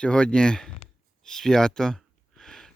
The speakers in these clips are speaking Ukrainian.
Сьогодні свято,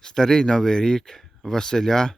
старий Новий рік, Василя.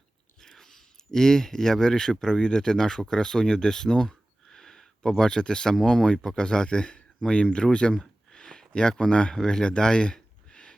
І я вирішив провідати нашу красуню Десну, побачити самому і показати моїм друзям, як вона виглядає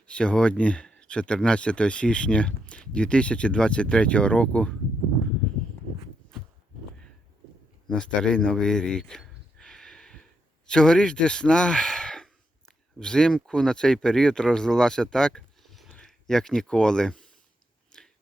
сьогодні, 14 січня 2023 року. На старий Новий рік. Цьогоріч Десна взимку на цей період розлилася так, як ніколи.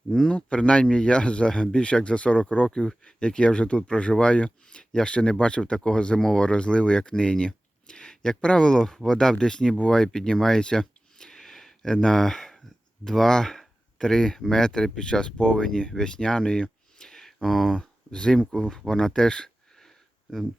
Ну, принаймні я за більше як за 40 років, як я вже тут проживаю, я ще не бачив такого зимового розливу, як нині. Як правило, вода в Десні буває піднімається на 2-3 метри під час повені весняної. Взимку вона теж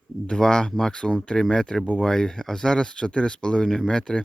2, максимум 3 метри буває. А зараз 4,5 метри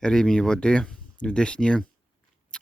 рівні води в Десні.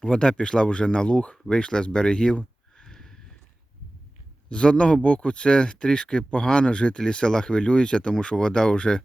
Вода пішла вже на луг, вийшла з берегів. З одного боку, це трішки погано, жителі села хвилюються, тому що вода вже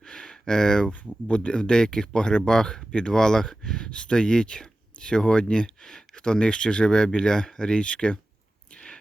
е, в деяких погребах, підвалах стоїть сьогодні, хто нижче живе біля річки.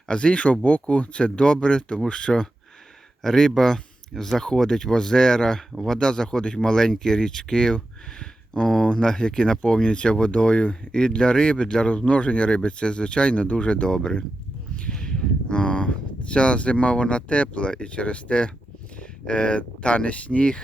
А з іншого боку, це добре, тому що риба заходить в озера, вода заходить в маленькі річки, які наповнюються водою. І для риби, для розмноження риби це, звичайно, дуже добре. Ця зима вона тепла і через те е, тане сніг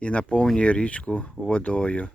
і наповнює річку водою.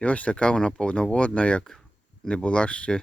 І ось така вона повноводна, як не була ще,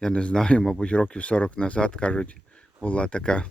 я не знаю, мабуть, років 40 назад, кажуть, була така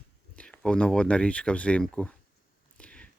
повноводна річка взимку,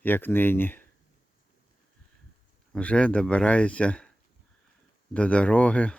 як нині. Вже добирається до дороги.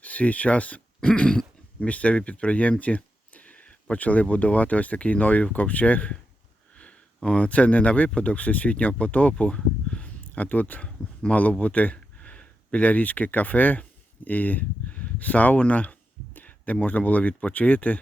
В свій час місцеві підприємці почали будувати ось такий новий ковчег. Це не на випадок всесвітнього потопу, а тут мало бути біля річки кафе і сауна, де можна було відпочити,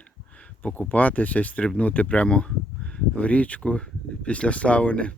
покупатися і стрибнути прямо в річку після сауни.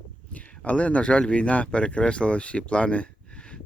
Але, на жаль, війна перекреслила всі плани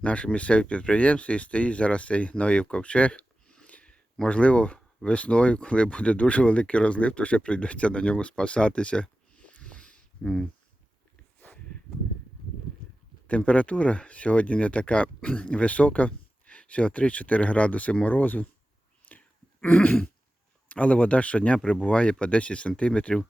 наших місцевих підприємств і стоїть зараз цей Ноїв ковчег. Можливо, весною, коли буде дуже великий розлив, то ще прийдеться на ньому спасатися. Температура сьогодні не така висока, всього 3-4 градуси морозу. Але вода щодня прибуває по 10 сантиметрів.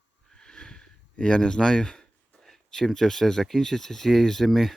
Я не знаю, чим це все закінчиться цієї зими.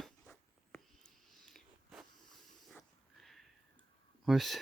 Ось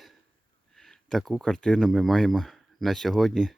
таку картину ми маємо на сьогодні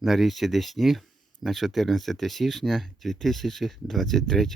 на річці Десні на 14 січня 2023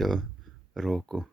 року.